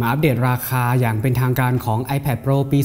มาอัปเดตราคาอย่างเป็นทางการของ iPad Pro ปี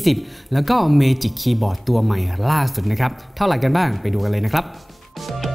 2020 แล้วก็ Magic Keyboard ตัวใหม่ล่าสุดนะครับ เท่าไหร่กันบ้างไปดูกันเลยนะครับ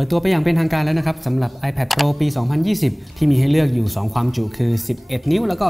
ปิดตัวไปอย่างเป็นทางการแล้วนะครับสำหรับ iPad Pro ปี 2020 ที่มีให้เลือกอยู่ 2 ความจุคือ 11 นิ้วแล้วก็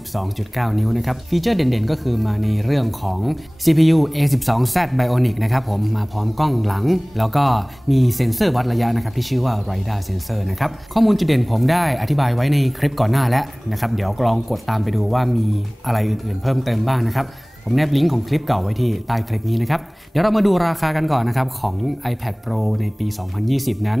12.9 นิ้วนะครับ ฟีเจอร์เด่นๆ ก็คือมาในเรื่องของ CPU A12Z Bionic นะครับผมมาพร้อมกล้องหลัง แล้วก็มีเซ็นเซอร์วัดระยะนะครับที่ชื่อว่า Radar Sensor นะครับ ข้อมูลจุดเด่นผมได้อธิบายไว้ในคลิปก่อนหน้าแล้วนะครับ เดี๋ยวลองกดตามไปดูว่ามีอะไรอื่นๆ เพิ่มเติมบ้างนะครับ ผมแนบลิงก์ของคลิปเก่าไว้ที่ใต้คลิปนี้นะครับ เดี๋ยวเรามาดูราคากันก่อนนะครับ ของ iPad Pro ในปี 2020 นั้น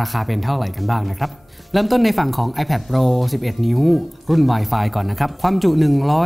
ราคาเป็นเท่าไหร่กันบ้างนะครับ เริ่มต้นในฝั่งของ iPad Pro 11 นิ้ว รุ่น Wi-Fi ก่อนนะครับ ความจุ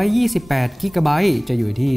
128 g b จะอยู่ที่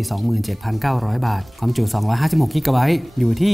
27,900 บาท ความจุ 256 g b อยู่ที่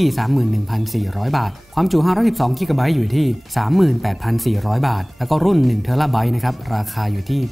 31,400 บาท ความจุ 512 g b อยู่ที่ 38,400 บาท แล้วก็รุ่น1 t b นะครับ ราคาอยู่ที่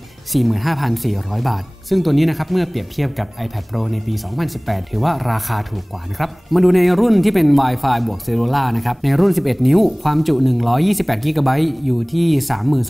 45,400 บาท ซึ่งตัวนี้นะครับ เมื่อเปรียบเทียบกับ iPad Pro ในปี 2018 ถือว่าราคาถูกกว่านะครับ มาดูในรุ่นที่เป็น Wi-Fi บวก Cellular นะครับ ในรุ่น 11 นิ้ว ความจุ 128 g b อยู่ที่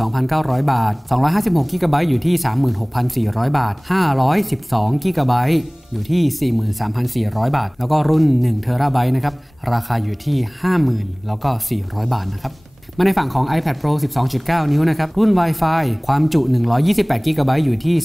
32,900 บาท 256 g b อยู่ที่ 36,400 บาท 512 g b อยู่ที่ 43,400 บาทแล้วก็รุ่น1 t b นะครับ ราคาอยู่ที่ 50,000 แล้วก็ 400 บาทนะครับ มาในฝั่งของ iPad Pro 12.9 นิ้วนะครับ รุ่น Wi-Fi ความจุ 128 g b อยู่ที่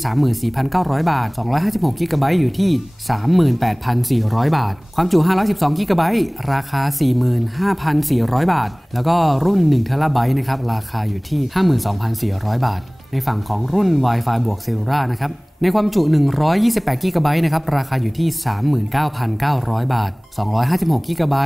34,900 บาท 256 g b อยู่ที่ 38,400 บาท ความจุ 512 g b ราคา 45,400 บาท แล้วก็รุ่น1 t b นะครับ ราคาอยู่ที่ 52,400 บาท ในฝั่งของรุ่น Wi-Fi บวก Cellular นะครับในความจุ 128 g b นะครับ ราคาอยู่ที่ 39,900 บาท 256 g b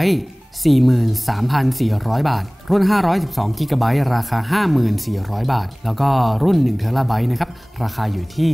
43,400 บาท รุ่น 512 GB ราคา 54,000 บาท แล้วก็รุ่น1 TB นะครับ ราคาอยู่ที่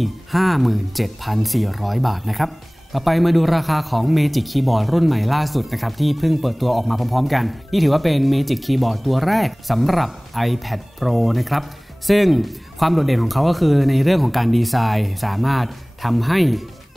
57,400 บาทนะครับ ต่อไปมาดูราคาของ Magic Keyboard รุ่นใหม่ล่าสุดนะครับ ที่เพิ่งเปิดตัวออกมาพร้อมๆกัน นี่ถือว่าเป็น Magic Keyboard ตัวแรกสำหรับ iPad Pro นะครับ ซึ่งความโดดเด่นของเขาก็คือในเรื่องของการดีไซน์สามารถทำให้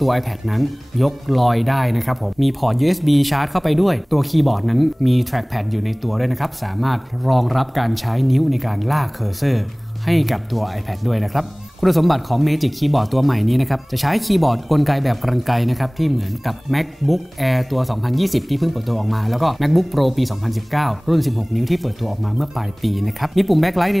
ตัว iPad นั้นยกลอยได้นะครับผมมีพอร์ต USB ชาร์จเข้าไปด้วย ตัวคีย์บอร์ดนั้นมี trackpad อยู่ในตัวด้วยนะครับ สามารถรองรับการใช้นิ้วในการลาก cursor ให้กับตัว iPad ด้วยนะครับ คุณสมบัติของ Magic Keyboard ตัวใหม่นี้นะครับ จะใช้คีย์บอร์ดกลไกแบบกรรไกนะครับ ที่เหมือนกับ MacBook Air ตัว 2020 ที่เพิ่งเปิดตัวออกมา แล้วก็ MacBook Pro ปี 2019 รุ่น 16 นิ้วที่เปิดตัวออกมาเมื่อปลายปีนะครับ มีปุ่ม Backlight ใน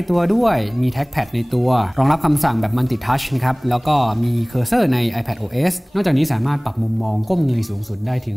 ตัวด้วย มี Trackpad ในตัว รองรับคำสั่งแบบ Multi Touch นะครับ แล้วก็มี cursor ใน iPad OS นอกจากนี้สามารถปรับมุมมองก้มเงยสูงสุดได้ถึง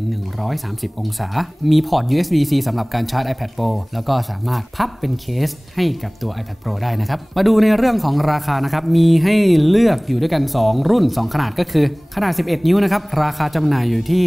130 องศา มีพอร์ต USB-C สำหรับการชาร์จ iPad Pro แล้วก็สามารถพับเป็นเคสให้กับตัว iPad Pro ได้นะครับ มาดูในเรื่องของราคานะครับ มีให้เลือกอยู่ด้วยกัน 2 รุ่น 2 ขนาดก็คือ ขนาด 11 นิ้วนะครับ ราคาจำหน่ายอยู่ที่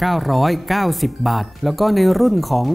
9,990 บาท แล้วก็ในรุ่นของ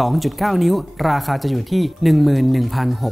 12.9 นิ้ว ราคาจะอยู่ที่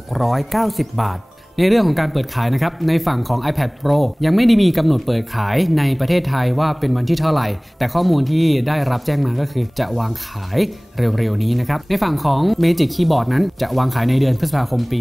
11,690 บาท ในเรื่องของการเปิดขายนะครับในฝั่งของ iPad Pro ยังไม่ได้มีกำหนดเปิดขายในประเทศไทยว่าเป็นวันที่เท่าไหร่ แต่ข้อมูลที่ได้รับแจ้งมาก็คือจะวางขายเร็วๆนี้นะครับในฝั่งของ Magic Keyboard นั้นจะวางขายในเดือนพฤษภาคมปี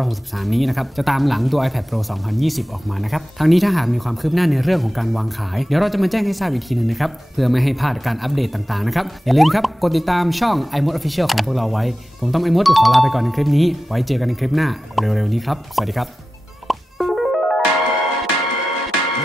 2563 นี้นะครับจะตามหลังตัว iPad Pro 2020 ออกมานะครับทางนี้ถ้าหากมีความคืบหน้าในเรื่องของการวางขาย เดี๋ยวเราจะมาแจ้งให้ทราบอีกทีนึงนะครับเพื่อไม่ให้พลาดการอัปเดตต่างๆนะครับอย่าลืมครับกดติดตามช่อง iMode Official ของพวกเราไว้ ผมต้อง iMode ขอลาไปก่อนในคลิปนี้ ไว้เจอกันในคลิปหน้าเร็วๆนี้ครับสวัสดีครับ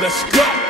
Let's go.